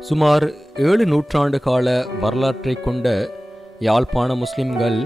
சுமார் ஏழு நூற்றாண்டு கால வரலாற்றை கொண்ட யாழ்ப்பாண முஸ்லிம்கள்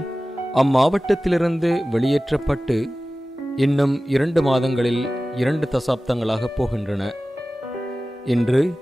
அம்மாவட்டத்திலிருந்து வெளியேற்றப்பட்டு இன்னும் இரண்டு மாதங்களில் இரண்டு தசாப்தங்களாக போகின்றன. இன்று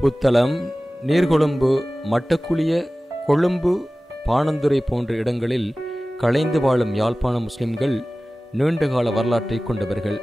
புத்தளம் நீர்கொழும்பு மட்டக்குளிய கொழும்பு பாணந்துரை போன்ற இடங்களில் கலைந்து வாழும் யாழ்ப்பாண முஸ்லிம்கள் நீண்டகால வரலாற்றை கொண்டவர்கள்.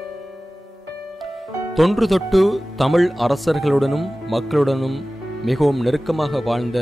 தொன்று தொட்டு தமிழ் அரசர்களுடனும் மக்களுடனும் மிகவும் நெருக்கமாக வாழ்ந்த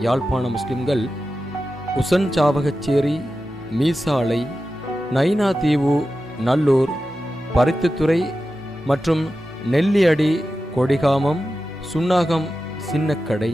யாழ்ப்பாண முஸ்லிம்கள் உசன்சாவகச்சேரி மீசாலை நைனா தீவு நல்லூர் பருத்தித்துறை மற்றும் நெல்லியடி கொடிகாமம் சுன்னாகம் சின்னக்கடை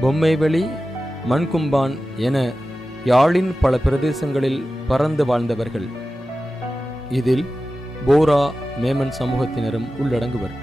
பொம்மைவெளி மண்கும்பான் என யாழின் பல பிரதேசங்களில் பறந்து வாழ்ந்தவர்கள். இதில் போரா மேமன் சமூகத்தினரும் உள்ளடங்குவர்.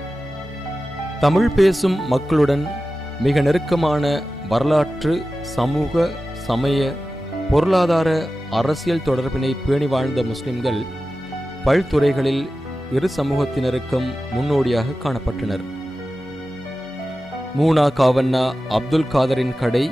தமிழ் பேசும் மக்களுடன் மிக நெருக்கமான வரலாற்று சமூக சமய பொருளாதார அரசியல் தொடர்பினை பேணி வாழ்ந்த முஸ்லிம்கள் பல்துறைகளில் இரு சமூகத்தினருக்கும் முன்னோடியாக காணப்பட்டனர். மூனா காவண்ணா அப்துல் காதரின் கடை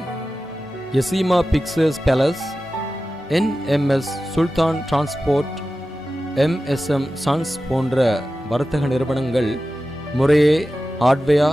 எசீமா pictures palace NMS Sultan transport MSM sons போன்ற வர்த்தக நிறுவனங்கள் முறையே ஆட்வையா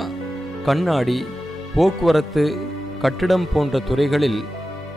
கண்ணாடி போக்குவரத்து கட்டிடம் போன்ற துறைகளில்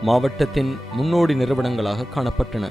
மாவட்டத்தின் முன்னோடி நிறுவனங்களாக காணப்பட்டன.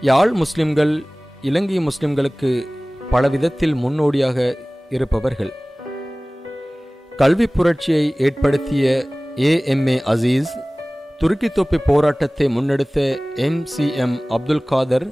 யாழ் முஸ்லிம்கள் இலங்கை முஸ்லிம்களுக்கு பலவிதத்தில் முன்னோடியாக இருப்பவர்கள். கல்வி புரட்சியை ஏற்படுத்திய ஏஎம்ஏ அசீஸ் துருக்கி தொப்பி போராட்டத்தை முன்னெடுத்த எம் அப்துல் காதர்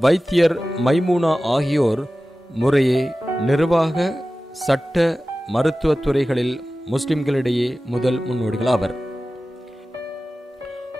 வைத்தியர் மைமூனா ஆகியோர் முறையே நிர்வாக சட்ட மருத்துவ துறைகளில் முஸ்லிம்களிடையே முதல் முன்னோடிகளாவர்.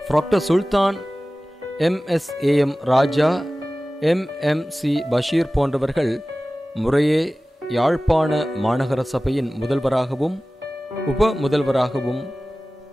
Doctor Sultan MSAM Raja MMC Basheer போன்றவர்கள் முறையே யாழ்ப்பாண மாநகர சபையின் முதல்வராகவும் உப முதல்வராகவும்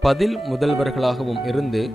பதில் முதல்வர்களாகவும் இருந்து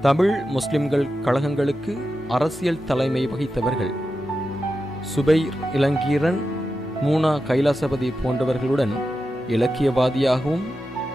தமிழ் முஸ்லிம்கள் கழகங்களுக்கு அரசியல் தலைமை வகித்தவர்கள். சுபைர் இளங்கீரன் மூனா கைலாசபதி போன்றவர்களுடன் இலக்கியவாதியாகவும்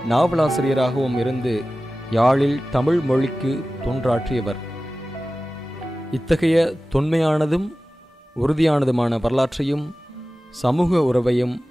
நாவலாசிரியராகவும் இருந்து யாழில் தமிழ் மொழிக்கு தொன்றாற்றியவர். இத்தகைய தொன்மையானதும் உறுதியானதுமான வரலாற்றையும் சமூக உறவையும்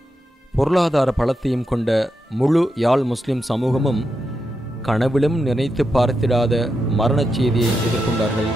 பொருளாதார பலத்தையும் கொண்ட முழு யாழ் முஸ்லிம் சமூகமும் கனவிலும் நினைத்து பார்த்திடாத மரணச் செய்தியை எதிர்கொண்டார்கள்.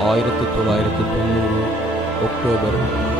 ஆயிரத்தி தொள்ளாயிரத்தி தொண்ணூறு அக்டோபர்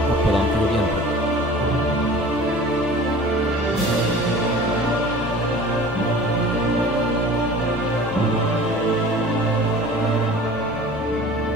முப்பதாம் தேதி அன்று.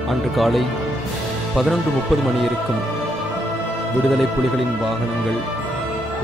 அன்று காலை பதினொன்று முப்பது மணி இருக்கும் விடுதலை புலிகளின் வாகனங்கள்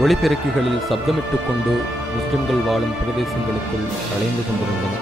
ஒளிபெருக்கிகளில் சப்தமிட்டுக் கொண்டு முஸ்லிம்கள் வாழும் பிரதேசங்களுக்குள் அலைந்து கொண்டிருந்தன.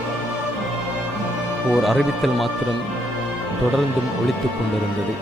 ஓர் அறிவித்தல் மாத்திரம் தொடர்ந்தும் ஒழித்துக் கொண்டிருந்தது.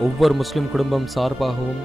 ஒவ்வொரு முஸ்லிம் குடும்பம் சார்பாகவும்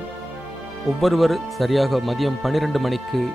ஒவ்வொருவர் சரியாக மதியம் பன்னிரண்டு மணிக்கு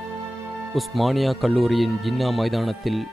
உஸ்மானியா கல்லூரியின் ஜின்னா மைதானத்தில்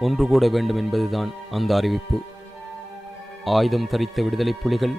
ஒன்று கூட வேண்டும் என்பதுதான் அந்த அறிவிப்பு. ஆயுதம் தரித்த விடுதலை புலிகள்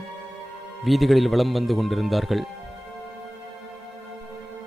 வீதிகளில் வலம் வந்து கொண்டிருந்தார்கள்.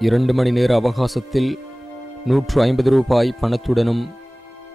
இரண்டு மணி நேர அவகாசத்தில் நூற்று ஐம்பது ரூபாய் பணத்துடனும்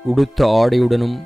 உடுத்த ஆடையுடனும்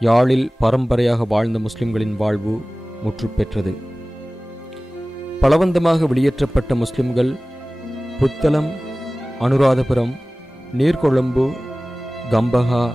யாழில் பரம்பரையாக வாழ்ந்த முஸ்லிம்களின் வாழ்வு முற்று பெற்றது. பலவந்தமாக வெளியேற்றப்பட்ட முஸ்லிம்கள் புத்தளம் அனுராதபுரம் நீர்கொழும்பு கம்பகா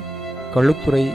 களுத்துறை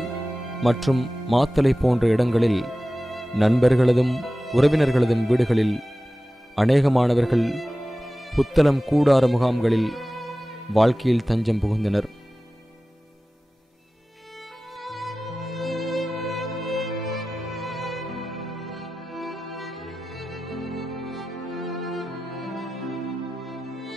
மற்றும் மாத்தலை போன்ற இடங்களில் நண்பர்களதும் உறவினர்களதும் வீடுகளில் அநேகமானவர்கள் புத்தளம் கூடார முகாம்களில் வாழ்க்கையில் தஞ்சம் புகுந்தனர்.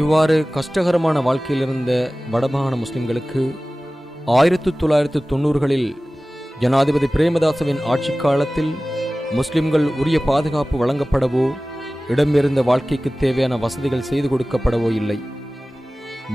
இவ்வாறு கஷ்டகரமான வாழ்க்கையில் இருந்த வடமாகாண முஸ்லிம்களுக்கு ஆயிரத்து தொள்ளாயிரத்து தொண்ணூறுகளில் ஜனாதிபதி பிரேமதாசவின் ஆட்சி காலத்தில் முஸ்லிம்கள் உரிய பாதுகாப்பு வழங்கப்படவோ இடமிருந்த வாழ்க்கைக்கு தேவையான வசதிகள் செய்து கொடுக்கப்படவோ இல்லை.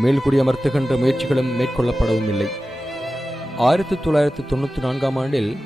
மேல்குடியமர்த்துகின்ற முயற்சிகளும் மேற்கொள்ளப்படவும் இல்லை. ஆயிரத்தி தொள்ளாயிரத்தி தொண்ணூற்றி நான்காம் ஆண்டில்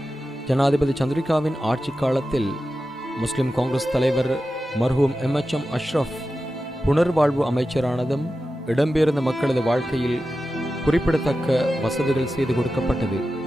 ஜனாதிபதி சந்திரிகாவின் ஆட்சி காலத்தில் முஸ்லிம் காங்கிரஸ் தலைவர் மர்ஹூம் எம். எச். எம். அஷ்ரஃப் புனர்வாழ்வு அமைச்சரானதும் இடம்பெயர்ந்த மக்களது வாழ்க்கையில் குறிப்பிடத்தக்க வசதிகள் செய்து கொடுக்கப்பட்டது.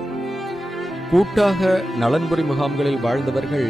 கூட்டாக நலன்புரி முகாம்களில் வாழ்ந்தவர்கள்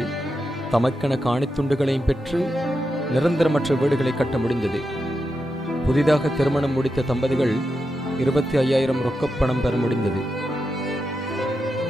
தமக்கென காணித்துண்டுகளையும் பெற்று நிரந்தரமற்ற வீடுகளை கட்ட முடிந்தது. புதிதாக திருமணம் முடித்த தம்பதிகள் இருபத்தி ஐயாயிரம் ரொக்கப்பணம் பெற முடிந்தது.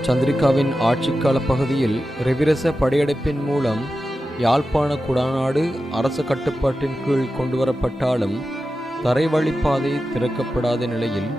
சந்திரிகாவின் ஆட்சிக்கால பகுதியில் ரெவிரச படையெடுப்பின் மூலம் யாழ்ப்பாண குடாநாடு அரச கட்டுப்பாட்டின் கீழ் கொண்டுவரப்பட்டாலும் தரைவழிப்பாதை திறக்கப்படாத நிலையில்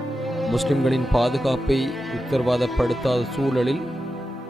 முஸ்லிம்களின் பாதுகாப்பை உத்தரவாதப்படுத்தாத சூழலில்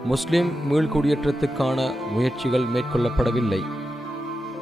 முஸ்லிம் மீள்குடியேற்றத்துக்கான முயற்சிகள் மேற்கொள்ளப்படவில்லை.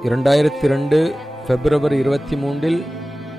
இரண்டாயிரத்தி ரெண்டு பிப்ரவரி இருபத்தி மூன்றில்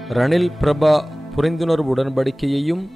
ரணில் பிரபா புரிந்துணர்வு உடன்படிக்கையையும்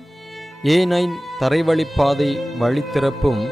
ஏ நைன் தரைவழிப்பாதை வழித்திறப்பும்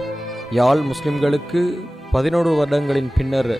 யாழ் முஸ்லிம்களுக்கு பதினோரு வருடங்களின் பின்னர்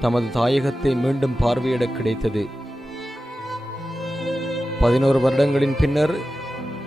தமது தாயகத்தை மீண்டும் பார்வையிட கிடைத்தது. பதினோரு வருடங்களின் பின்னர்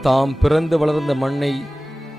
தாம் பிறந்து வளர்ந்த மண்ணை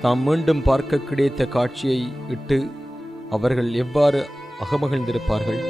தாம் மீண்டும் பார்க்க கிடைத்த காட்சியை இட்டு அவர்கள் எவ்வாறு அகமகிழ்ந்திருப்பார்கள்?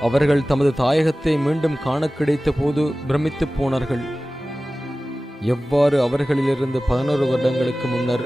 அவர்கள் தமது தாயகத்தை மீண்டும் காண கிடைத்த போது பிரமித்து போனார்கள். எவ்வாறு அவர்களிலிருந்து பதினோரு வருடங்களுக்கு முன்னர்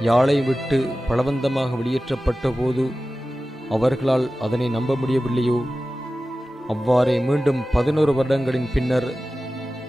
யாழை விட்டு பலவந்தமாக வெளியேற்றப்பட்ட போது அவர்களால் அதனை நம்ப முடியவில்லையோ? அவ்வாறே மீண்டும் பதினோரு வருடங்களின் பின்னர்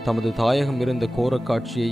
தமது தாயகம் இருந்த கோர காட்சியை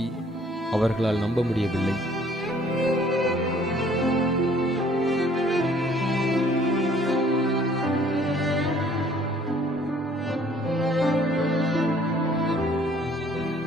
அவர்களால் நம்ப முடியவில்லை.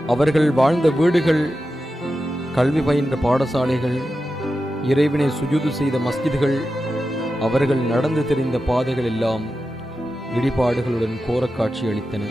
அவர்கள் வாழ்ந்த வீடுகள் கல்வி பயின்ற பாடசாலைகள் இறைவனை சுஜூது செய்த மஸ்ஜிதுகள் அவர்கள் நடந்து தெரிந்த பாதைகள் எல்லாம் இடிபாடுகளுடன் கோரக் காட்சி அளித்தன.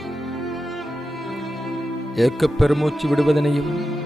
ஏக்கப் பெருமூச்சு விடுவதனையும்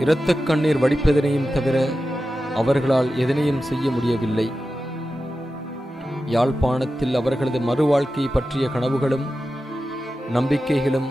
இரத்த கண்ணீர் வடிப்பதனையும் தவிர அவர்களால் எதனையும் செய்ய முடியவில்லை. யாழ்ப்பாணத்தில் அவர்களது மறுவாழ்க்கை பற்றிய கனவுகளும் நம்பிக்கைகளும்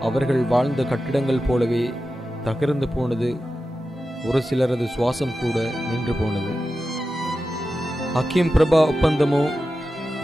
அவர்கள் வாழ்ந்த கட்டிடங்கள் போலவே தகர்ந்து போனது ஒரு சிலரது சுவாசம் கூட நின்று போனது. ஹக்கீம் பிரபா ஒப்பந்தமோ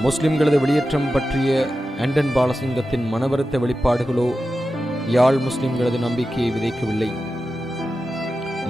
முஸ்லிம்களது வெளியேற்றம் பற்றிய ஆண்டன் பாலசிங்கத்தின் மனவருத்த வெளிப்பாடுகளோ யாழ் முஸ்லிம்களது நம்பிக்கையை விதைக்கவில்லை.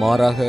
மாறாக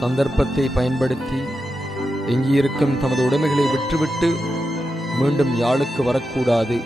சந்தர்ப்பத்தை பயன்படுத்தி எங்கியிருக்கும் தமது உடைமைகளை விற்றுவிட்டு மீண்டும் யாழுக்கு வரக்கூடாது.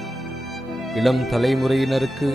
இளம் தலைமுறையினருக்கு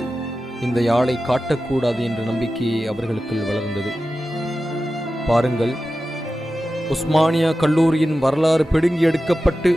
இந்த யாழை காட்டக்கூடாது என்ற நம்பிக்கையை அவர்களுக்குள் வளர்ந்தது. பாருங்கள் உஸ்மானியா கல்லூரியின் வரலாறு பிடுங்கி எடுக்கப்பட்டு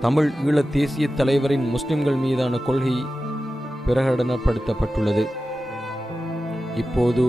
தமிழ் ஈழ தேசிய தலைவரின் முஸ்லிம்கள் மீதான கொள்கை பிரகடனப்படுத்தப்பட்டுள்ளது. இப்போது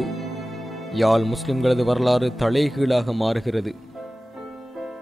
யாழ் முஸ்லிம்களது வரலாறு தலைகீழாக மாறுகிறது.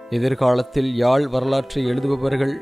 எதிர்காலத்தில் யாழ் வரலாற்றை எழுதுபவர்கள்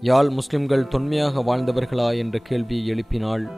யாழ் முஸ்லிம்கள் தொன்மையாக வாழ்ந்தவர்களா என்ற கேள்வியை எழுப்பினால்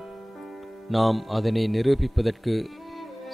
நாம் அதனை நிரூபிப்பதற்கு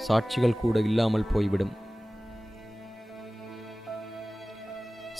சாட்சிகள் கூட இல்லாமல் போய்விடும்.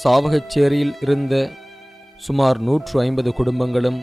சாவகச்சேரியில் இருந்த சுமார் நூற்று ஐம்பது குடும்பங்களும்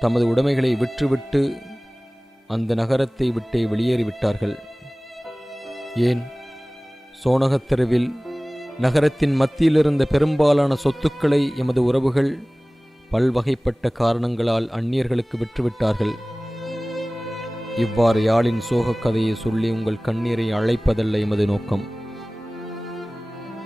தமது உடைமைகளை விற்றுவிட்டு அந்த நகரத்தை விட்டே வெளியேறிவிட்டார்கள். ஏன்? சோனகத் தெருவில் நகரத்தின் மத்தியில் இருந்த பெரும்பாலான சொத்துக்களை எமது உறவுகள் பல்வகைப்பட்ட காரணங்களால் அந்நியர்களுக்கு விற்றுவிட்டார்கள். இவ்வாறு யாழின் சோகக் கதையை சொல்லி உங்கள் கண்ணீரை அழைப்பதல்ல எமது நோக்கம்.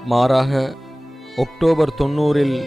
மாறாக அக்டோபர் தொண்ணூறில்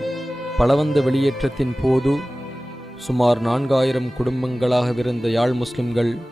பலவந்த வெளியேற்றத்தின் போது சுமார் நான்காயிரம் குடும்பங்களாகவிருந்த யாழ் முஸ்லிம்கள்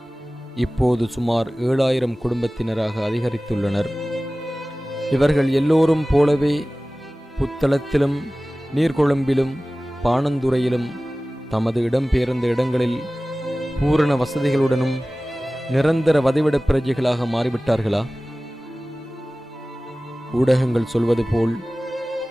இப்போது சுமார் ஏழாயிரம் குடும்பத்தினராக அதிகரித்துள்ளனர். இவர்கள் எல்லோரும் போலவே புத்தளத்திலும் நீர்கொழும்பிலும் பாணந்துறையிலும் தமது இடம்பெயர்ந்த இடங்களில் பூரண வசதிகளுடனும் நிரந்தர வதிவிட பிரஜைகளாக மாறிவிட்டார்களா? ஊடகங்கள் சொல்வது போல்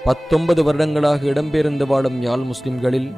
பத்தொன்பது வருடங்களாக இடம்பெயர்ந்து வாழும் யாழ் முஸ்லிம்களில்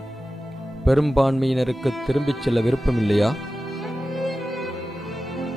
பெரும்பான்மையினருக்கு திரும்பிச் செல்ல விருப்பமில்லையா?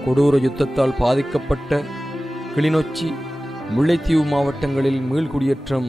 கொடூர யுத்தத்தால் பாதிக்கப்பட்ட கிளிநொச்சி முல்லைத்தீவு மாவட்டங்களில் மீள்குடியேற்றம்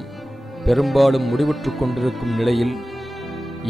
பெரும்பாலும் முடிவுற்று கொண்டிருக்கும் நிலையில்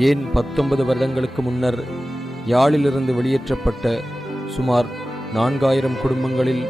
ஏன் பத்தொன்பது வருடங்களுக்கு முன்னர் யாழிலிருந்து வெளியேற்றப்பட்ட சுமார் நான்காயிரம் குடும்பங்களில்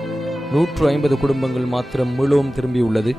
நூற்று ஐம்பது குடும்பங்கள் மாத்திரம் மீளவும் திரும்பியுள்ளது?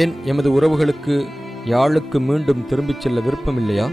ஏன் எமது உறவுகளுக்கு யாழுக்கு மீண்டும் திரும்பிச் செல்ல விருப்பம் இல்லையா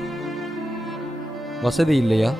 வசதி இல்லையா?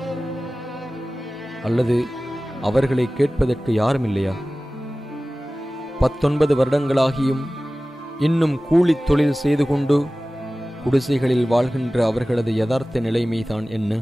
அல்லது அவர்களை கேட்பதற்கு யாரும் இல்லையா பத்தொன்பது வருடங்களாகியும் இன்னும் கூலித் தொழில் செய்து கொண்டு குடிசைகளில் வாழ்கின்ற அவர்களது யதார்த்த நிலைமைதான் என்ன?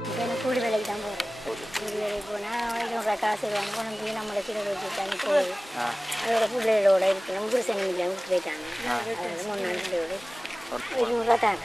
இப்போ எனக்கு கூலி வேலைக்கு தான் போகிறேன் கூலி வேலைக்கு போனால் ஐநூறுரூவா காசு வாங்க நம்மளை கீழே வச்சு தண்ணி போகுது அதோட பிள்ளைகளோட இருக்கணும். புருஷன் நிமிடம் விட்டு போயிட்டாங்க பிள்ளையோட இருநூறுவா தாங்க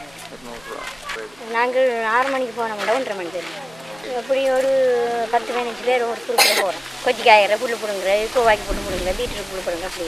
நாங்கள் ஆறு மணிக்கு போனோம்னா ஒன்றரை மணி தெரியும் எப்படி ஒரு பத்து பதினஞ்சு பேர் ஒரு குரூப்பில் போகிறோம் கொச்சி புல் புல்லு பிடுங்குற கோவாய்க்கு புல் பிடுங்குற பீட்ரூட் புல் பிடுங்க அப்படி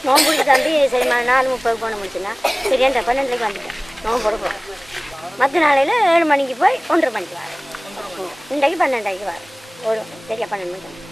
கிளம்பி தம்பி சரி நாலு முப்பது போன முடிச்சுன்னா சரி பன்னெண்டுக்கு வந்துட்டேன் நோம்பு போட போகிறேன் மற்ற நாளையில் ஏழு மணிக்கு போய் ஒன்றரை மணிக்கு வரேன் இன்றைக்கு பன்னெண்டாய்க்கு வரேன் ஒரு சரியா பன்னெண்டு மணிக்கு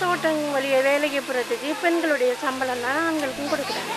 தோட்டம் வழிய வேலைக்கு போகிறதுக்கு பெண்களுடைய சம்பளம் தான் ஆண்களுக்கும் கொடுக்குறாங்க.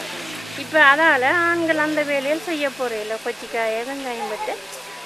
இப்போ அதால் ஆண்கள் அந்த வேலையில் செய்ய போகிறதில்ல கொச்சிக்காய வெங்காயம் பட்டு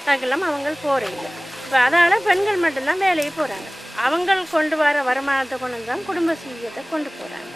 அதுக்கெல்லாம் அவங்க போகிறதில்ல இப்போ அதால் பெண்கள் மட்டும்தான் வேலைக்கு போகிறாங்க அவங்கள் கொண்டு வர வருமானத்தை கொண்டு தான் குடும்ப சீக்கியத்தை கொண்டு போகிறாங்க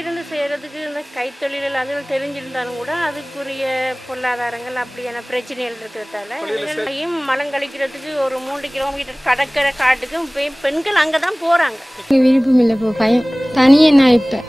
இருந்து செய்கிறதுக்கு இந்த கைத்தொழில்கள் அதுகள் தெரிஞ்சிருந்தாலும் கூட அதுக்குரிய பொருளாதாரங்கள் அப்படியான பிரச்சனைகள் இருக்கிறதால இதுகளையும் மலம் கழிக்கிறதுக்கு ஒரு மூன்று கிலோமீட்டர் கடற்கரை காட்டுக்கு போய் பெண்கள் அங்கே தான் போகிறாங்க எனக்கு விருப்பம் இல்லை இப்போ பயம். தனியே நான் இப்போ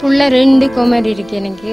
புள்ள ரெண்டு குமர் இருக்கு எனக்கு.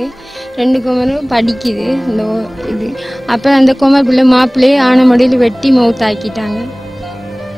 ரெண்டு குமரும் படிக்குது இந்த ஓ- இது. அப்போ அந்த குமர் பிள்ளை மாப்பிள்ளையே ஆன மடியில் வெட்டி மவுத்தாக்கிட்டாங்க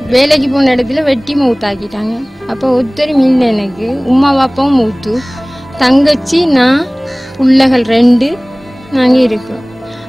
வேலைக்கு போன இடத்துல வெட்டி மவுத்தாக்கிட்டாங்க அப்போ ஒத்தரும் இல்லை எனக்கு உமா பாப்பாவும் மூத்து தங்கச்சி நான் பிள்ளைகள் ரெண்டு நாங்கள் இருக்கோம்.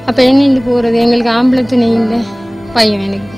அப்போ என்னண்டு போகிறது எங்களுக்கு ஆம்பளை துணை இல்லை பையன் எனக்கு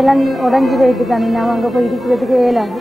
எல்லாம் உடஞ்சி போயிட்டு தானே. நான் அங்கே போய் இருக்கிறதுக்கு இயலாது.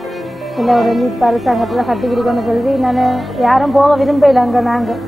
இல்லை உடஞ்சி இப்போ அரசாங்கத்தில் கட்டி கொடுக்கணும் சொல்லி நான் யாரும் போக விரும்பல அங்கே நாங்கள்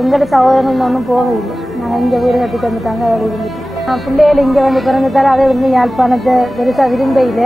எங்களோட சகோதரங்கள் ஒன்றும் போகவில்லை. நாங்கள் இங்கே வீடு கட்டி தந்துட்டாங்க அதை இருந்துட்டு. நான் பிள்ளைகள் இங்கே வந்து பிறந்ததால் அதை வந்து யாழ்ப்பாணத்தை பெருசாக விரும்பையில்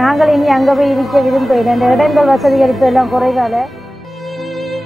நாங்கள் இனி அங்கே போய் இருக்க விரும்பையில் இந்த இடங்கள் வசதிகள் இப்போ எல்லாம் குறைவால.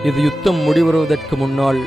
இது யுத்தம் முடிவருவதற்கு முன்னால்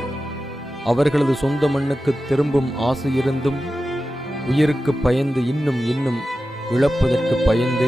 அவர்களது சொந்த மண்ணுக்கு திரும்பும் ஆசை இருந்தும் உயிருக்கு பயந்து இன்னும் இன்னும் இழப்பதற்கு பயந்து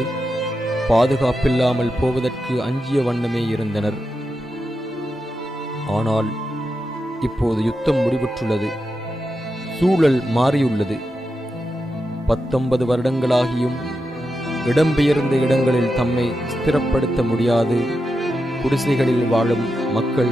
பாதுகாப்பில்லாமல் போவதற்கு அஞ்சிய வண்ணமே இருந்தனர். ஆனால் இப்போது யுத்தம் முடிவுற்றுள்ளது. சூழல் மாறியுள்ளது. பத்தொன்பது வருடங்களாகியும் இடம்பெயர்ந்த இடங்களில் தம்மை ஸ்திரப்படுத்த முடியாது. குடிசைகளில் வாழும் மக்கள்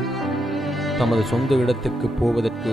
தமது சொந்த இடத்துக்கு போவதற்கு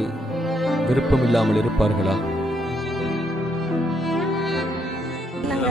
விருப்பமில்லாமல் இருப்பார்களா?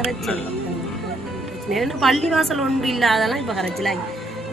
பிரச்சனை பள்ளி வாசல் ஒன்று இல்லாதெல்லாம் இப்போ கரைச்சலாகி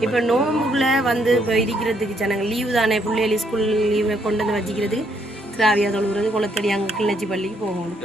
இப்போ நோம்புக்குள்ள வந்து இப்போ இருக்கிறதுக்கு ஜனங்க லீவு தானே. பிள்ளைகள் ஸ்கூல் லீவை கொண்டு வந்து வச்சுக்கிறதுக்கு திராவியா தொழுகிறது குளத்தடி அங்கே கிள்ளச்சி பள்ளிக்கு போகணும்.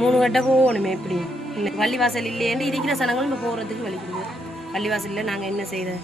மூணு கட்ட போகணுமே எப்படி இல்லை பள்ளி வாசல் இல்லையேன்னு இருக்கிற ஜனங்களும் இப்போ போகிறதுக்கு வலிக்குது பள்ளி வாசலில் நாங்கள் என்ன செய்யறது?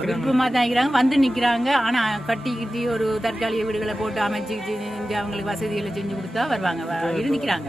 விருப்பமாக தான் இருக்கிறாங்க. வந்து நிற்கிறாங்க ஆனால் கட்டி கிட்டி ஒரு தற்காலிக வீடுகளை போட்டு அமைச்சுக்கிட்டு அவங்களுக்கு வசதிகளை செஞ்சு கொடுத்தா வருவாங்க. வ- இருந்துக்கிறாங்க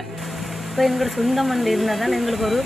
இப்போ எங்களோட சொந்த மண்ணில் இருந்தால் தான் எங்களுக்கு ஒரு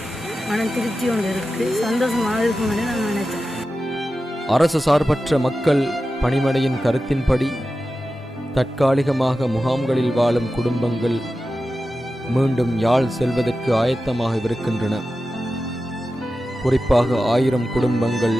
மன திருப்தி ஒன்று இருக்குது சந்தோஷமாக இருக்கும்னு நான் நினைச்சேன். அரசு சார்பற்ற மக்கள் பணிமனையின் கருத்தின்படி தற்காலிகமாக முகாம்களில் வாழும் குடும்பங்கள் மீண்டும் யாழ் செல்வதற்கு ஆயத்தமாக இருக்கின்றன. குறிப்பாக ஆயிரம் குடும்பங்கள்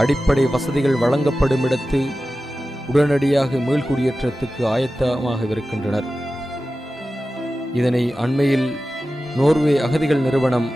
அடிப்படை வசதிகள் வழங்கப்படும் இடத்து உடனடியாக மீள்குடியேற்றத்துக்கு ஆயத்தமாக இருக்கின்றனர் இதனை அண்மையில் நோர்வே அகதிகள் நிறுவனம்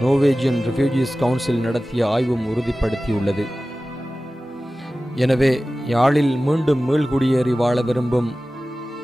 நோர்வேஜியன் ரெஃப்யூஜிஸ் கவுன்சில் நடத்திய ஆய்வும் உறுதிப்படுத்தியுள்ளது. எனவே யாழில் மீண்டும் மீள்குடியேறி வாழ விரும்பும்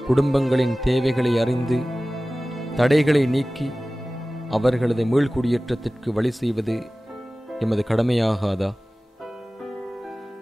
குடும்பங்களின் தேவைகளை அறிந்து தடைகளை நீக்கி அவர்களது மீள்குடியேற்றத்திற்கு வழி செய்வது எமது கடமையாகாதா?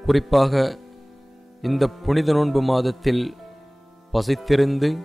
குறிப்பாக இந்த புனித நோன்பு மாதத்தில் பசித்திருந்து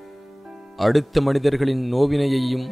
அடுத்த மனிதர்களின் நோவினையையும்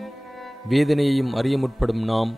வேதனையையும் அறிய முற்படும் நாம்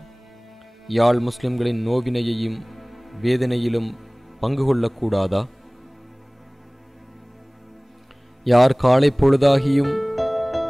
யாழ் முஸ்லிம்களின் நோவினையையும் வேதனையிலும் பங்கு கொள்ளக்கூடாதா? யார் காலை பொழுதாகியும்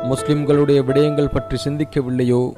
முஸ்லிம்களுடைய விடயங்கள் பற்றி சிந்திக்கவில்லையோ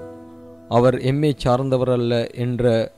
அவர் எம்மை சார்ந்தவர் அல்ல என்ற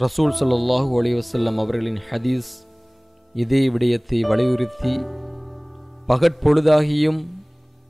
ரசூல் சல்லாஹூ அலி வசல்லம் அவர்களின் ஹதீஸ் இதே விடயத்தை வலியுறுத்தி பகற்பொழுதாகியும்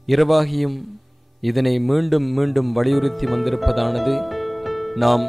இரவாகியும் இதனை மீண்டும் மீண்டும் வலியுறுத்தி வந்திருப்பதானது நாம்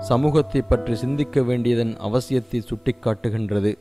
சமூகத்தை பற்றி சிந்திக்க வேண்டியதன் அவசியத்தை சுட்டிக்காட்டுகின்றது.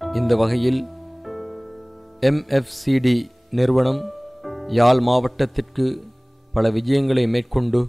இந்த வகையில் எம்எஃப்சிடி நிறுவனம் யாழ் மாவட்டத்திற்கு பல விஜயங்களை மேற்கொண்டு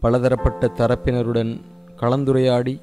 பலதரப்பட்ட தரப்பினருடன் கலந்துரையாடி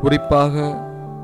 குறிப்பாக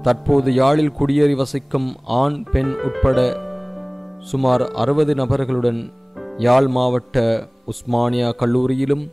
தற்போது யாழில் குடியேறி வசிக்கும் ஆண் பெண் உட்பட சுமார் அறுபது நபர்களுடன் யாழ் மாவட்ட உஸ்மானியா கல்லூரியிலும்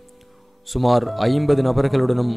சுமார் ஐம்பது நபர்களுடனும்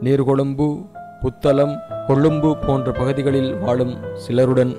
நீர்கொழும்பு புத்தளம் கொழும்பு போன்ற பகுதிகளில் வாழும் சிலருடன்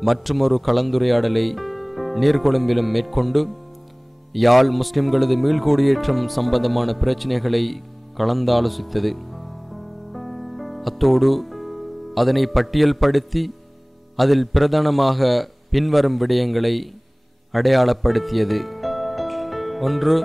மற்றுமொரு கலந்துரையாடலை நீர்கொழும்பிலும் மேற்கொண்டு யாழ் முஸ்லிம்களது மீள்குடியேற்றம் சம்பந்தமான பிரச்சினைகளை கலந்தாலோசித்தது. அத்தோடு அதனை பட்டியல்படுத்தி அதில் பிரதானமாக பின்வரும் விடயங்களை அடையாளப்படுத்தியது. ஒன்று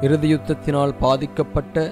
இறுதி யுத்தத்தினால் பாதிக்கப்பட்ட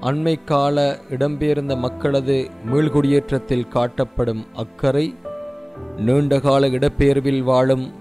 அண்மை கால இடம்பெயர்ந்த மக்களது மீள்குடியேற்றத்தில் காட்டப்படும் அக்கறை நீண்டகால இடப்பெயர்வில் வாழும்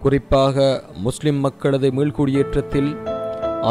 குறிப்பாக முஸ்லிம் மக்களது மீள்குடியேற்றத்தில்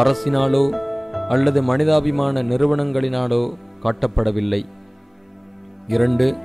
அரசினாலோ அல்லது மனிதாபிமான நிறுவனங்களினாலோ காட்டப்படவில்லை. இரண்டு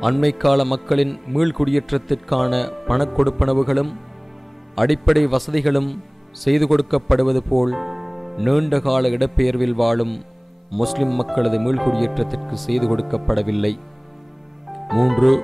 அண்மைக்கால மக்களின் மீள்குடியேற்றத்திற்கான பணக்கொடுப்பனவுகளும் அடிப்படை வசதிகளும் செய்து கொடுக்கப்படுவது போல் நீண்டகால இடப்பெயர்வில் வாழும் முஸ்லிம் மக்களது மீள்குடியேற்றத்திற்கு செய்து கொடுக்கப்படவில்லை. மூன்று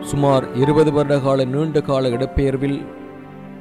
சுமார் இருபது வருட கால நீண்ட கால இடப்பெயர்வில்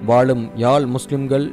வாழும் யாழ் முஸ்லிம்கள்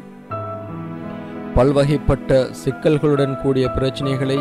பல்வகைப்பட்ட சிக்கல்களுடன் கூடிய பிரச்சினைகளை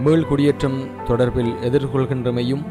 மீள்குடியேற்றம் தொடர்பில் எதிர்கொள்கின்றமையும்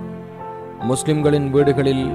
முஸ்லிம்களின் வீடுகளில்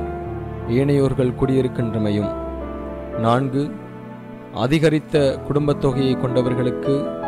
ஏனையோர்கள் குடியிருக்கின்றமையும். நான்கு அதிகரித்த குடும்பத் தொகையை கொண்டவர்களுக்கு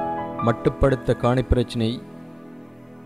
மட்டுப்படுத்த காணி பிரச்சினை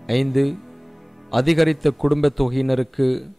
ஐந்து அதிகரித்த குடும்பத் தொகையினருக்கு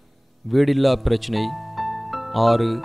வீடில்லா பிரச்சினை. ஆறு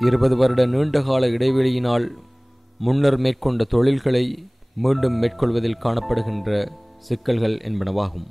இருபது வருட நீண்டகால இடைவெளியினால் முன்னர் மேற்கொண்ட தொழில்களை மீண்டும் மேற்கொள்வதில் காணப்படுகின்ற சிக்கல்கள் என்பனவாகும்.